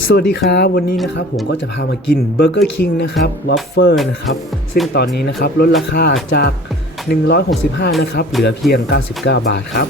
สวัสดีครับ วันนี้นะครับผมก็จะพามากิน Burger King นะครับวัฟเฟิลนะครับ ซึ่งตอนนี้นะครับลดราคาจาก 165 นะครับ เหลือเพียง 99 บาทครับ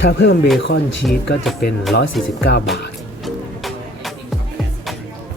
ถ้าเพิ่มเบคอนชีสก็จะเป็น 149 บาท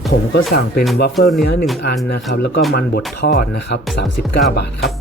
ผมก็สั่งเป็นวัฟเฟิลเนื้อ 1 อันนะครับ แล้วก็มันบดทอดนะครับ 39 บาทครับ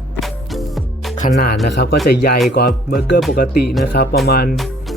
ขนาดนะครับก็จะใหญ่กว่าเบอร์เกอร์ปกตินะครับ ประมาณ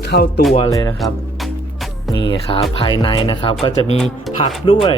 เท่าตัวเลยนะครับ นี่ครับภายในนะครับก็จะมีผักด้วย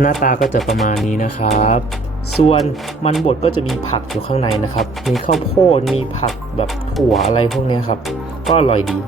หน้าตาก็จะประมาณนี้นะครับ ส่วนมันบดก็จะมีผักอยู่ข้างในนะครับ มีข้าวโพดมีผักแบบถั่วอะไรพวกนี้ครับ ก็อร่อยดี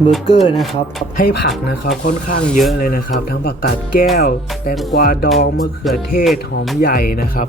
เบอร์เกอร์นะครับให้ผักนะครับค่อนข้างเยอะเลยนะครับ ทั้งผักกาดแก้ว แตงกวาดองมะเขือเทศหอมใหญ่นะครับ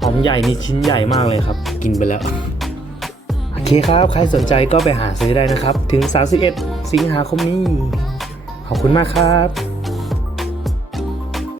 หอมใหญ่นี่ชิ้นใหญ่มากเลยครับ กินไปแล้ว เคครับ ใครสนใจก็ไปหาซื้อได้นะครับ ถึง 31 สิงหาคมนี้ ขอบคุณมากครับ